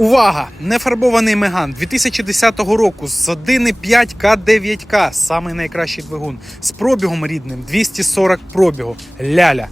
Увага! Нефарбований Меган 2010 року з 1,5 К9К, самий найкращий двигун, з пробігом рідним 240 пробігу. Ляля.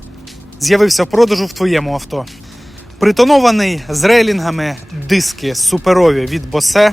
З'явився в продажу в твоєму авто. Притонований з рейлінгами диски суперові від Bose.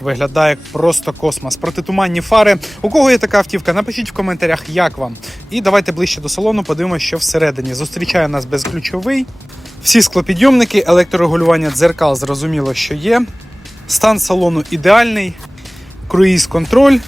Виглядає просто космос. Протитуманні фари. У кого є така автівка? Напишіть в коментарях, як вам. І давайте ближче до салону, подивимося, що всередині. Зустрічає нас безключовий. Всі склопідйомники, електрорегулювання дзеркал, зрозуміло, що є. Стан салону ідеальний. Круїз-контроль,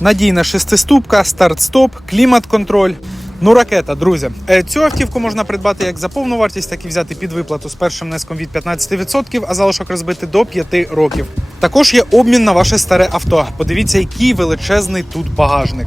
надійна шестиступка, старт-стоп, клімат-контроль. Ну, ракета, друзі. Е, Цю автівку можна придбати як за повну вартість, так і взяти під виплату з першим внеском від 15%, а залишок розбити до 5 років. Також є обмін на ваше старе авто. Подивіться, який величезний тут багажник.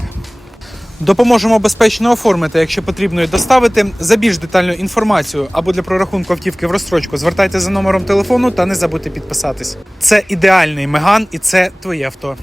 Допоможемо безпечно оформити, якщо потрібно і доставити. За більш детальну інформацію або для прорахунку автівки в розстрочку звертайте за номером телефону та не забудьте підписатись. Це ідеальний меган і це твоє авто.